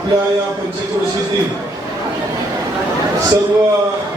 आपल्या या पंचक्रोशीतील सर्व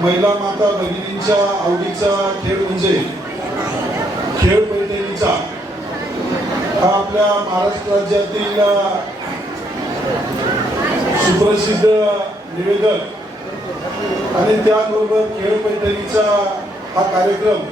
महिला माता भगिनींच्या आवडीचा खेळ म्हणजे खेळ पैठणीचा हा आपल्या महाराष्ट्र राज्यातील सुप्रसिद्ध निवेदक आणि त्याबरोबर खेळ पैठणीचा हा कार्यक्रम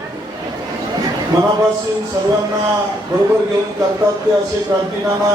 मनापासून सर्वांना बरोबर घेऊन करतात ते असे क्रांतीनाना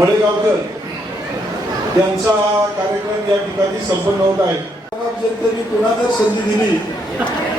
मळेगावकर यांचा हा कार्यक्रम या ठिकाणी संपन्न होत आहे. जनतेने पुन्हा जर संधी दिली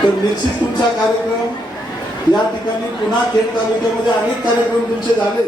तर निश्चित तुमचा कार्यक्रम या ठिकाणी पुन्हा खेड तालुक्यामध्ये अनेक कार्यक्रम तुमचे झाले.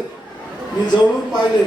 मी जवळून पाहिले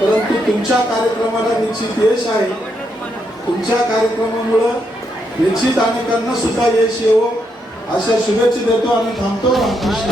परंतु तुमच्या कार्यक्रमाला निश्चित यश आहे. तुमच्या कार्यक्रमामुळं निश्चित अनेकांना सुद्धा यश येवो अशा शुभेच्छा देतो आणि थांबतो रामकृष्ण.